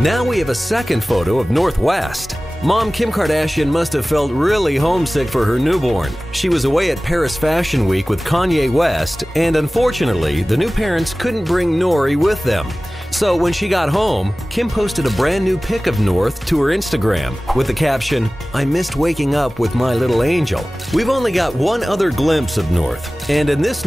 Now we have a second photo of North West. Mom Kim Kardashian must have felt really homesick for her newborn. She was away at Paris Fashion Week with Kanye West, and unfortunately, the new parents couldn't bring Nori with them. So when she got home, Kim posted a brand new pic of North to her Instagram with the caption, I missed waking up with my little angel. We've only got one other glimpse of North, and in this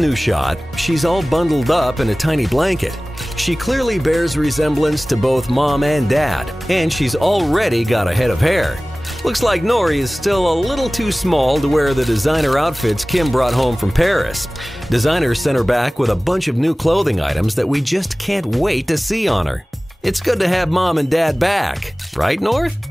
new shot, she's all bundled up in a tiny blanket. She clearly bears resemblance to both mom and dad, and she's already got a head of hair. Looks like Nori is still a little too small to wear the designer outfits Kim brought home from Paris. Designers sent her back with a bunch of new clothing items that we just can't wait to see on her. It's good to have mom and dad back, right, North?